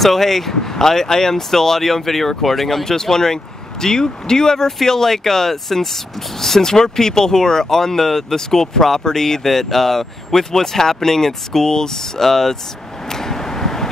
So hey, I, I am still audio and video recording. I'm just wondering, do you do you ever feel like uh, since since we're people who are on the the school property that uh, with what's happening at schools uh,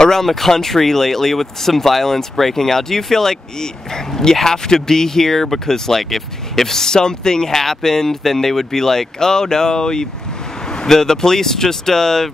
around the country lately with some violence breaking out, do you feel like you have to be here because like if if something happened, then they would be like, oh no, you, the the police just uh,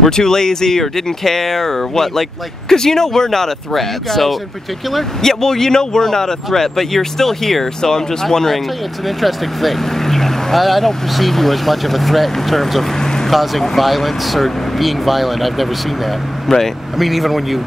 were too lazy or didn't care or what? mean, like, because you know we're not a You threat. guys So in particular? yeah, well you know we're Oh, not a threat, but you're still here. So I'm oh, just I- wondering. I'll tell you, it's an interesting thing. I, I don't perceive you as much of a threat in terms of causing violence or being violent. I've never seen that. Right. I mean, even when you,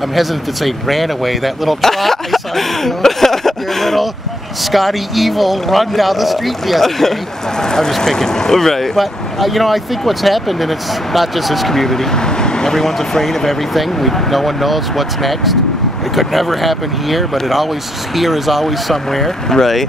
I'm hesitant to say ran away, that little trot I saw you do, your little Scotty evil run down the street the other day. I'm just picking. Right. But, uh, you know, I think what's happened, and it's not just this community, everyone's afraid of everything. We, no one knows what's next. It could never happen here, but it always, here is always somewhere. Right.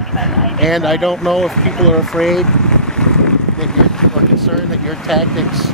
And I don't know if people are afraid that you're, or concerned that your tactics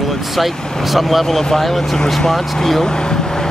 will incite some level of violence in response to you.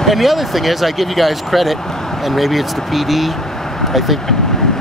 And the other thing is, I give you guys credit, and maybe it's the PD. I think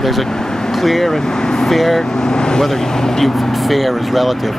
there's a clear and fair, whether you fair is relative,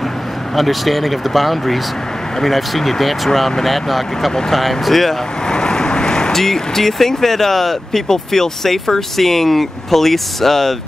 understanding of the boundaries. I mean, I've seen you dance around Monadnock a couple times. Yeah. Do you, do you think that uh, people feel safer seeing police, uh,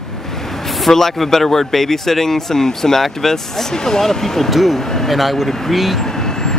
for lack of a better word, babysitting some, some activists? I think a lot of people do, and I would agree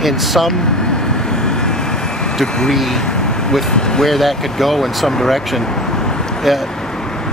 in some degree with where that could go in some direction. Uh,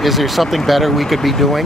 is there something better we could be doing?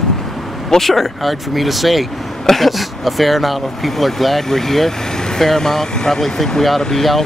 Well, sure. Hard for me to say, because a fair amount of people are glad we're here. A fair amount probably think we ought to be out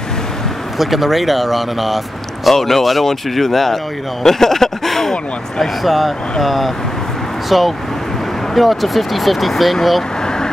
clicking the radar on and off. Oh, no, I don't want you doing I that. No, you don't. No one wants I that. saw. Uh, so, you know, it's a 50-50 thing. We'll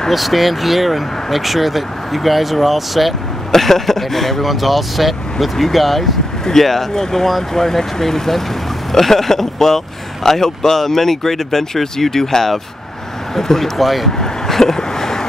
we'll stand here and make sure that you guys are all set, and that everyone's all set with you guys. And Yeah. we'll go on to our next great adventure. Well, I hope uh, many great adventures you do have. They're pretty quiet.